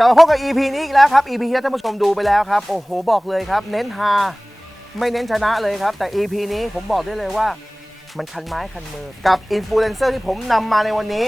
ลับมาพบกับ EP นี้อีกแล้วครับ EP ที่ท่านผู้ชมดูไปแล้วครับ โอ้โห บอกเลยครับ เน้นฮาไม่เน้นชนะเลยครับ แต่ EP นี้ผมบอกได้เลยว่า มันคันไม้คันมือ กับอินฟลูเอนเซอร์ที่ผมนำมาในวันนี้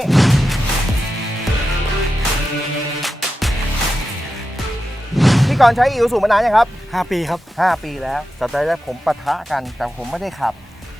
พี่กรณ์ใช้อีซูซูมานานยังครับ 5 ปีครับ 5 ปีแล้วสัปดาห์แรกผมปะทะกันแต่ผมไม่ได้ขับ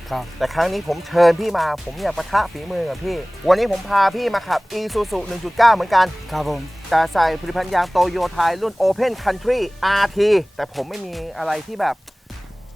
ครับ แต่ครั้งนี้ผมเชิญพี่มาผมอยากปะทะฝีมือกับพี่ วันนี้ผมพาพี่มาขับ Isuzu 1.9 เหมือนกัน ครับผม แต่ใส่ผลิตภัณฑ์ยางโตโยไทยรุ่น Open Country RT แต่ผมไม่มีอะไรที่แบบ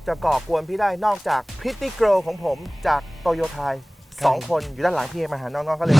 จะก่อกวนพี่ได้นอกจาก Pretty Girl ของผมจากโตโยไทยสองคนอยู่ด้านหลังพี่มาหาน้องๆก็เลย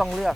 ต้องเลือก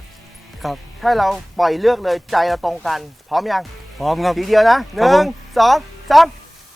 ครับ ถ้าเราปล่อยเลือกเลยใจเราตรงกัน พร้อมยังพร้อมครับ ทีเดียวนะหครับนึ่ผงม สองสาม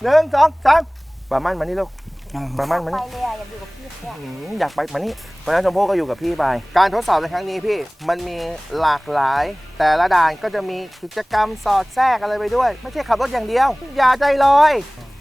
หนึ่งสองสามปามันมานี่ลูกอ่าปามันมาไปนี่เลยอะอยากอยู่กับพี่เนี่ยหืมอยากไปมานี่เพราะฉะนั้นชมพู่ก็อยู่กับพี่ไปการทดสอบในครั้งนี้พี่มันมีหลากหลาย แต่ละด่านก็จะมีกิจกรรมสอดแทรกอะไรไปด้วย ไม่ใช่ขับรถอย่างเดียว อย่าใจลอย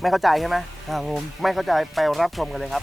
ไม่เข้าใจใช่ไหม ครับผม ไม่เข้าใจไปรับชมกันเลยครับ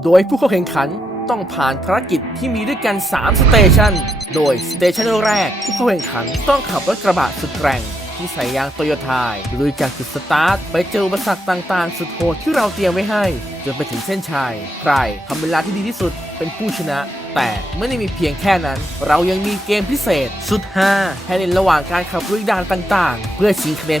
โดยผู้เข้าแข่งขัน ต้องผ่านภารกิจที่มีด้วยกัน 3 สเตชัน โดยสเตชันแรกผู้เข้าแข่งขันต้องขับรถกระบะสุดแรงที่ใส่ยางโตโยต้าลุยจากจุดสตาร์ท ไปเจออุปสรรคต่างๆ สุดโหดที่เราเตรียมไว้ให้ จนไปถึงเส้นชัย ใครทำเวลาที่ดีที่สุดเป็นผู้ชนะ แต่ไม่ได้มีเพียงแค่นั้น เรายังมีเกมพิเศษ สุดฮาให้เล่นระหว่างการขับลุยด่านต่างๆ เพื่อชิงคะแนน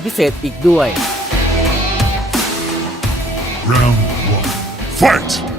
พิเศษอีกด้วย Round one. Fight!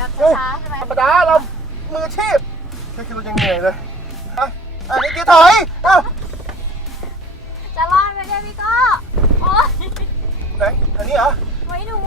แบบช้าๆใช่ไหมธรรมดาเรามืออาชีพแค่คิดเรายังเหนื่อยเลยอะอันนี้เกียร์ถอยเอ้าจะรอดไหมเนี่ยพี่ก็โอ๊ยไหนอันนี้เหรอ ไม่ดู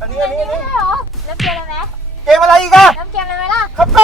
อันนี้อันนี้อันนี้ ไม่ได้เหรอเล่นเกมเลยไหมเกมอะไรอีกอะเล่นเกมเลยไหมล่ะ ขับไป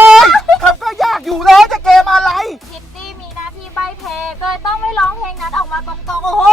ขับก็ยากอยู่แล้วจะเกมอะไร คิตตี้มีหน้าที่ใบเพลงก็เลยต้องไม่ร้องเพลงนั้นออกมาตรงๆ โอ้โห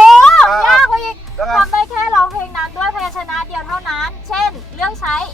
อะยากกว่าอีกแล้วไง ทำได้แค่ร้องเพลงนั้นด้วยพยัญชนะเดียวเท่านั้น เช่น เรื่องใช้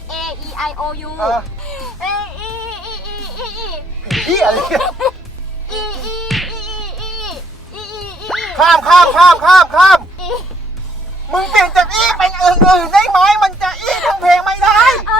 A E I O U เออ A E E E E E พี่อะไรเนี่ย E E E E E E E E ข้ามข้ามข้ามข้ามข้าม E มึงเปลี่ยนจากอี้เป็นอื่นๆได้ไหมมันจะอี้ทั้งเพลงไม่ได้ไอ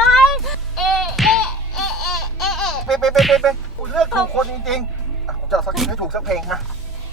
เอเอเอเอเอเอไปไปไปไปไปกูเลือกถูกคนจริงๆอะกูจะสักให้ถูกสักเพลงนะ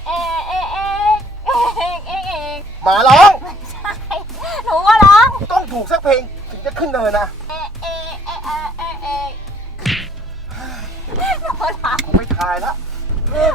เอเอเอเอเอเอเอหมาร้อง ใช่หนูก็ร้อง ต้องถูกสักเพลงถึงจะขึ้นเนินนะ ไม่ทายละ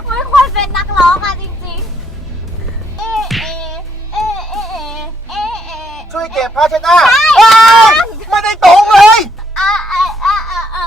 ไม่ควรเป็นนักร้องอะจริงๆ เอเอเอเอเอเอเอช่วยเก็บภาชนะใช่อ้าวไม่ได้ตรงเลยอะอะอะอะอะ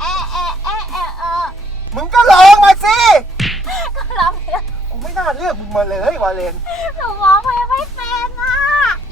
เอเอเอเอเอมึงก็ร้องมาสิก็ร้องเพลงกูไม่น่าเลือกมึงมาเลยวาเลนหนูร้องเพลงไม่เป็นอะ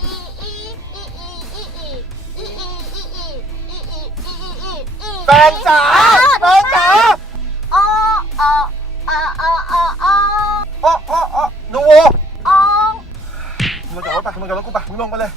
อีอีอีอีอีอีอีอีอีอีอีอีอีอีอีอีแฟนจ๋า มึงกับรถไปมึงกับรถกูไปมึงลงไปเลย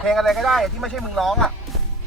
เพลงอะไรก็ได้ที่ไม่ใช่มึงร้องอะ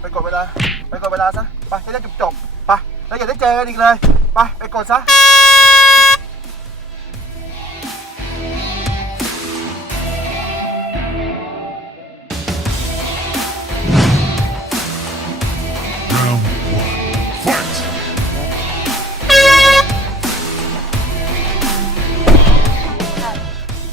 ไปกดเวลา ไปกดเวลาซะ ไปจะได้จบจบไป แล้วอย่าได้เจอกันอีกเลย ไป ไปกดซะ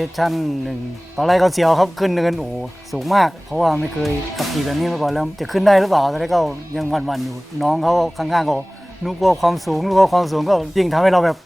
ซสชั่นหนึ่งตอนแรกก็เสียวครับขึ้นเนินโอ้โหสูงมาก เพราะว่าไม่เคยขับขี่แบบนี้มาก่อนแล้วจะขึ้นได้หรือเปล่าตอนแรกก็ยังหวั่นๆอยู่ น้องเขาข้างๆก็นุกลัวความสูงนุกลัวความสูงก็ยิ่งทำให้เราแบบ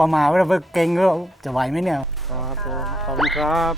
ประมาทว่าเราเก่งก็จะไหวไหมเนี่ยครับผมขอบคุณครับ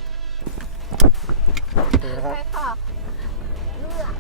ใช่ค่ะเลือก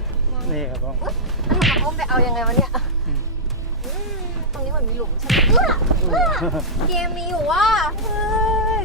นี่ครับผมแล้วหนูกับพ่อไปเอายังไงวะเนี่ยอืมตรงนี้เหมือนมีหลุมใช่ไหมเอื้อเอื้อเกมมีอยู่ว่า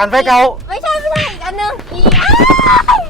านไฟเก่าไม่ใช่ไม่ใช่อีกอันหนึงอีอ้าย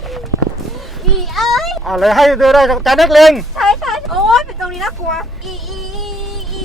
อีอ้ายอะไรให้เธอได้จานนักเลงใช่ใช่โอ้ยเป็นตรงนี้น่ากลัวอีอีอีอี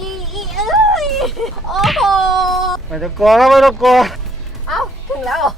อีอีเอ้ยโอ้โหไม่ต้องกลัวครับไม่ต้องกลัวเอ้าถึงแล้วเหรอ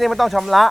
นี่ไม่ต้องชำระ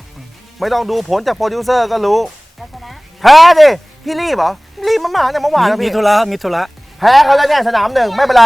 ไม่ต้องดูผลจากโปรดิวเซอร์ก็รู้เราชนะแพ้ดิพี่รีบเหรอรีบมากๆเนี่ยเมื่อวานนะมีพี่ธุระครับมีธุระแพ้เขาแล้วเนี่ยสนามหนึ่งไม่เป็นไร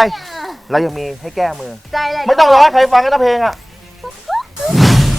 เรายังมีให้แก้มือ ใจเลยไม่ต้องรอให้ใครฟังกันนะเพลงอะ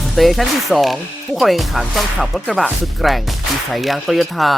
สเตชันที่ 2 ผู้เข้าแข่งขันต้องขับรถกระบะสุดแกร่งที่ใส่ยางโตโยต้า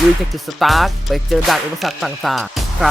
ลุยจากจุดสตาร์ทไปเจอด่านอุปสรรคต่างๆ ใคร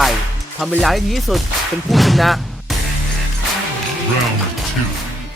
ทำเวลาได้ดีที่สุดเป็นผู้ชนะ Round two. Fight!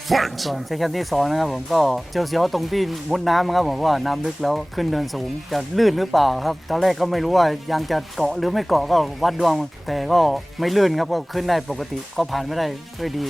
ส่วนเซสชันที่สองนะครับผมก็เจียวเสียวตรงที่มุดน้ำครับผมว่าน้ำลึกแล้วขึ้นเนินสูงจะลื่นหรือเปล่าครับ ตอนแรกก็ไม่รู้ว่ายางจะเกาะหรือไม่เกาะก็วัดดวง แต่ก็ไม่ลื่นครับก็ขึ้นได้ปกติก็ผ่านไม่ได้ด้วยดี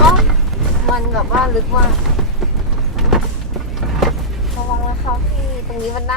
เอ้ามันแบบว่าลึกมาก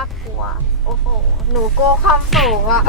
ากลัว โอ้โห หนูกลัวความสูงอะ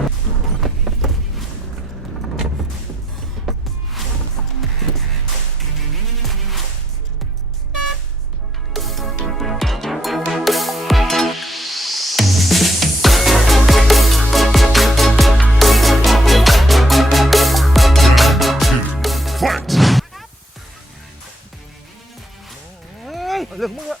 เฮ้ยเรื่องมึงอะ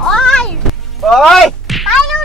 โอ้ยเฮ้ย ไปเร็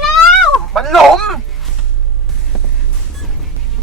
วมันหลม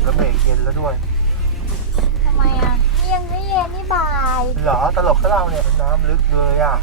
แล้วเบรกเย็นแล้วด้วย ๆทำไมอะนี่ยังไม่เย็นนี่บ่าย เหรอตลกก็เล่าเนี่ยน้ำลึกเลยอะ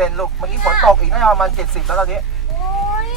ซนลูก เมื่อกี้ฝนตกอีกน่าจะประมาณ70แล้วตอนนี้ โอ้ย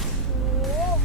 โอ้โห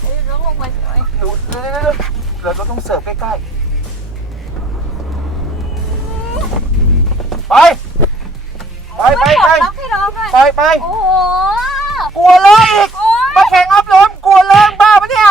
เอ้ยต้องลงมาหน่อยหนูเดี๋ยวๆๆเราต้องเสิร์ฟใกล้ๆ ไปไปโอ้โห กลัวเลยอีก โอ๊ย มาแข่งอัพโหลดกลัวเลยบ้าปะเนี่ย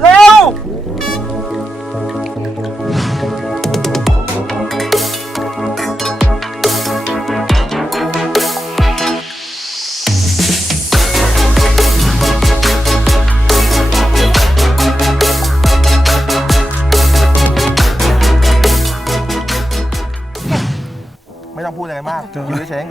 เร็ว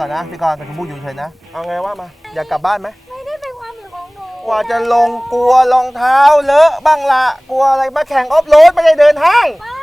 อยู่เฉยๆก่อนนะพี่กรณ์เป็นคนพูดอยู่เฉยๆนะ เอาไงว่ามา อยากกลับบ้านไหม ไม่ได้เป็นความผิดของหนูกว่าจะลงกลัวรองเท้าเลอะบ้างละกลัวอะไรมาแข่งออฟโรดไม่ได้เดินห้าง ป้า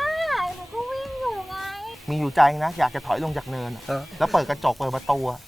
หนูก็วิ่งอยู่ไง มีอยู่ใจนะ อยากจะถอยลงจากเนินอะแล้วเปิดกระจกเปิดประตูอะ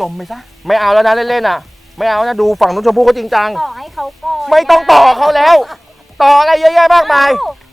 จมๆไปซะ ไม่เอาแล้วนะเล่นๆอะ ไม่เอานะดูฝั่งนุ้นชมพู่เขาจริงจัง ต่อให้เขาก่อนไม่ต้องต่อเขาแล้ว ต่ออะไรเยอะแยะมากมาย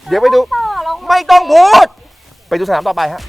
เดี๋ยวไปดูต่อเราไม่ต้องพูด ไปดูสนามต่อไปฮะ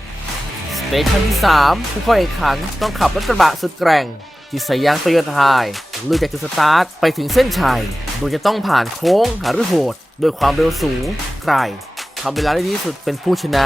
สเตชันที่ 3 ผู้เข้าแข่งขันต้องขับรถกระบะสุดแกร่ง ที่ใส่ยางโตโยต้าลุยจากจุดสตาร์ทไปถึงเส้นชัย โดยจะต้องผ่านโค้งหารือโหดด้วยความเร็วสูง ใครทำเวลาได้ดีที่สุดเป็นผู้ชนะ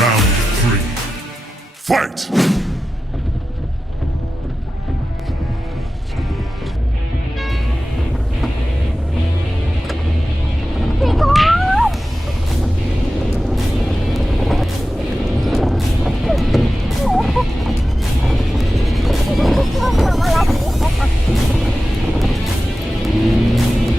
Round 3 Fight!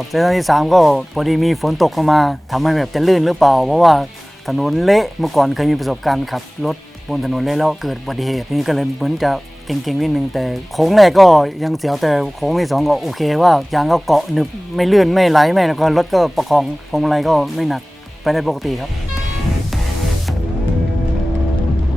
ครับเซสชันที่ 3 ก็พอดีมีฝนตกลงมาทำให้แบบจะลื่นหรือเปล่า เพราะว่าถนนเละเมื่อก่อนเคยมีประสบการณ์ขับรถบนถนนเละแล้วเกิดอุบัติเหตุทีนี้ก็เลยเหมือนจะเก่งๆนิดนึงแต่โค้งแรกก็ยังเสียวแต่โค้งที่สองก็โอเคว่ายางก็เกาะหนึบไม่ลื่นไม่ไหลไม่แล้วก็รถก็ประคองพวงมาลัยก็ไม่หนักไปได้ปกติครับ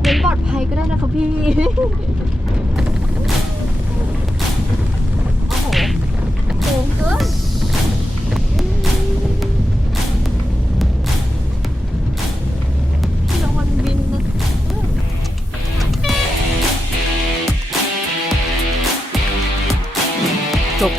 เน้นปลอดภัยก็ได้นะคะพี่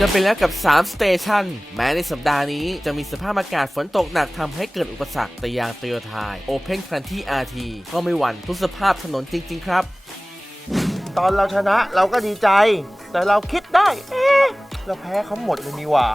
กันไปแล้วกับ 3 สเตชันแม้ในสัปดาห์นี้จะมีสภาพอากาศฝนตกหนักทำให้เกิดอุปสรรคแต่ยางโตโยต้า Open Country RT ก็ไม่หวั่นทุกสภาพถนนจริง ๆ ครับ ตอนเราชนะเราก็ดีใจ แต่เราคิดได้เอ๊ะเราแพ้เขาหมดเลยนี่หว่า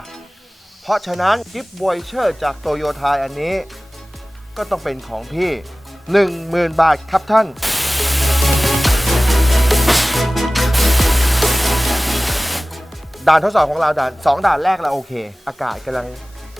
เพราะฉะนั้นกิฟต์บอยเชอร์จากโตโยไทยอันนี้ ก็ต้องเป็นของพี่ 10,000 บาทครับท่าน ด่านทดสอบของเราด่านสองด่านแรกเราโอเค อากาศกำลัง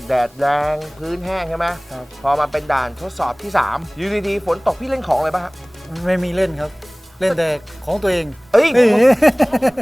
แดดแรงพื้นแห้งใช่ไหมครับ พอมาเป็นด่านทดสอบที่3อยูดีๆฝนตกพี่เล่นของอะไรบ้างฮะไม่มีเล่นครับ เล่นแต่ของตัวเองเอ้ยเอ้ย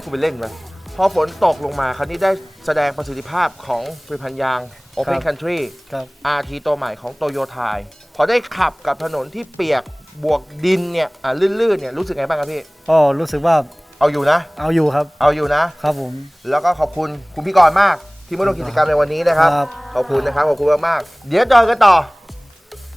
คุณไปเล่นมาพอฝนตกลงมาคราวนี้ได้แสดงประสิทธิภาพของผลิตภัณฑ์ยาง Open ครับ Country ครับ RT ตัวใหม่ของโตโยไทยพอได้ขับกับถนนที่เปียกบวกดินเนี่ยอะลื่นๆเนี่ยรู้สึกไงบ้างครับพี่ ก็รู้สึกว่า เอาอยู่นะ เอาอยู่ครับ เอาอยู่นะ ครับผม แล้วก็ขอบคุณคุณพี่กรณ์มาก ที่มาร่วมกิจกรรมในวันนี้นะครับ ครับ ขอบคุณนะครับ ขอบคุณมากๆเดี๋ยวเจอกันต่อ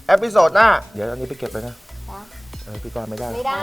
เอพิโซดหน้า เดี๋ยวอันนี้ไปเก็บเลยนะเออพี่กรณ์ไม่ได้ไม่ได้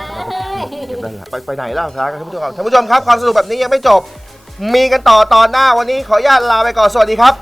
เก็บได้ละไปไปไหนล่ะครับท่านผู้ชมครับท่านผู้ชมครับความสนุกแบบนี้ยังไม่จบ มีกันต่อตอนหน้าวันนี้ขออนุญาตลาไปก่อนสวัสดีครับ